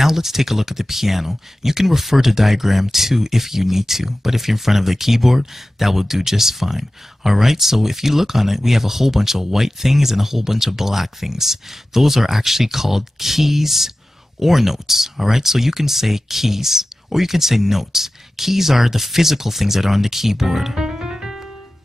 Now let's take a look at the piano. You can refer to diagram 2 if you need to, but if you're in front of the keyboard, that will do just fine. Alright, so if you look on it, we have a whole bunch of white things and a whole bunch of black things. Those are actually called keys or notes. Alright, so you can say keys or you can say notes. Keys are the physical things that are on the keyboard.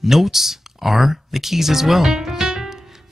Notes are the keys as well.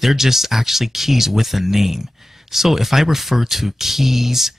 They're just actually keys with a name. So if I refer to keys,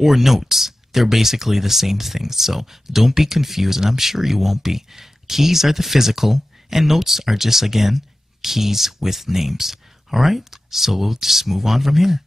or notes. They're basically the same thing. So don't be confused, and I'm sure you won't be. Keys are the physical, and notes are just, again, keys with names. All right? So we'll just move on from here.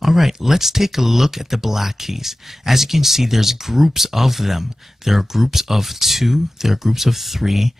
All right, let's take a look at the black keys. As you can see, there's groups of them. There are groups of two, there are groups of three,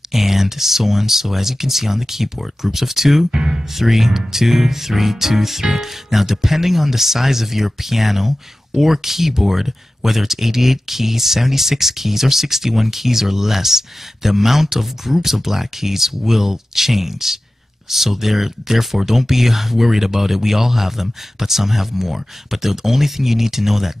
and so on. So as you can see on the keyboard, groups of two, three, two, three, two, three. Now, depending on the size of your piano or keyboard, whether it's 88 keys, 76 keys, or 61 keys or less, the amount of groups of black keys will change. So there, therefore, don't be worried about it. We all have them, but some have more. But the only thing you need to know that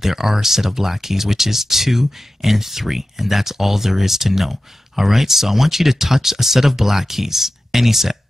there are a set of black keys, which is two and three, and that's all there is to know. All right, so I want you to touch a set of black keys, any set.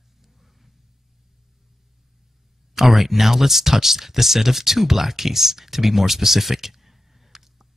All right, now let's touch the set of two black keys, to be more specific.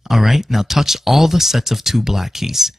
All right, now touch all the sets of two black keys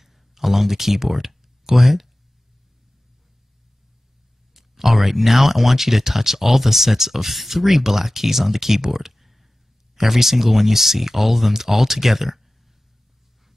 along the keyboard. Go ahead. All right, now I want you to touch all the sets of three black keys on the keyboard. Every single one you see, all of them all together.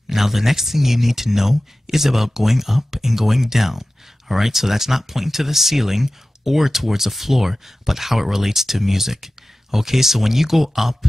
Now the next thing you need to know is about going up and going down. All right, so that's not pointing to the ceiling or towards the floor, but how it relates to music. Okay, so when you go up,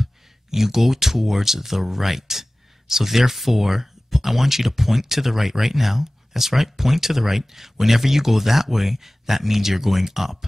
you go towards the right. So therefore, I want you to point to the right right now. That's right, point to the right. Whenever you go that way, that means you're going up.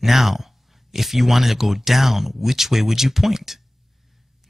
Now, if you wanted to go down, which way would you point?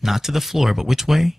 Not to the floor, but which way?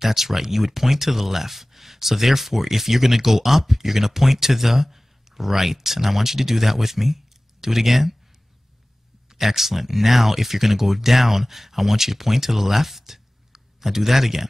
That's right. You would point to the left. So therefore, if you're going to go up, you're going to point to the right. And I want you to do that with me. Do it again. Excellent. Now, if you're going to go down, I want you to point to the left. Now do that again.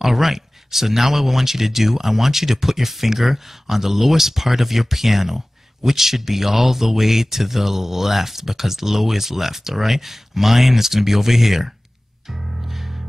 All right. So now what I want you to do, I want you to put your finger on the lowest part of your piano, which should be all the way to the left because low is left, all right? Mine is going to be over here.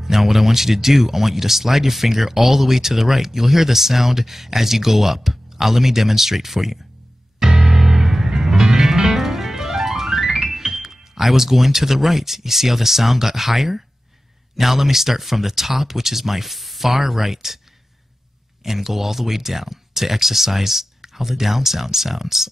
Now what I want you to do, I want you to slide your finger all the way to the right. You'll hear the sound as you go up. Uh, let me demonstrate for you. I was going to the right. You see how the sound got higher? Now let me start from the top, which is my far right, and go all the way down to exercise how the down sound sounds.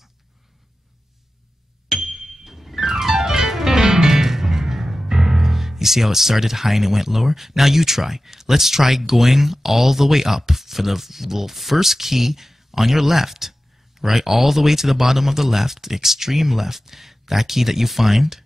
You see how it started high and it went lower? Now you try. Let's try going all the way up for the first key on your left, right? All the way to the bottom of the left, the extreme left. That key that you find.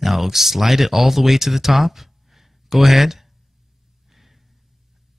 Now slide it all the way to the top. Go ahead.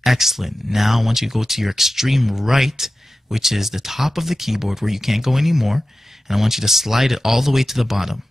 Excellent. Now I want you to go to your extreme right, which is the top of the keyboard where you can't go anymore. And I want you to slide it all the way to the bottom.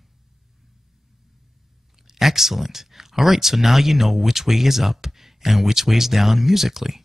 Excellent. All right, so now you know which way is up and which way is down musically.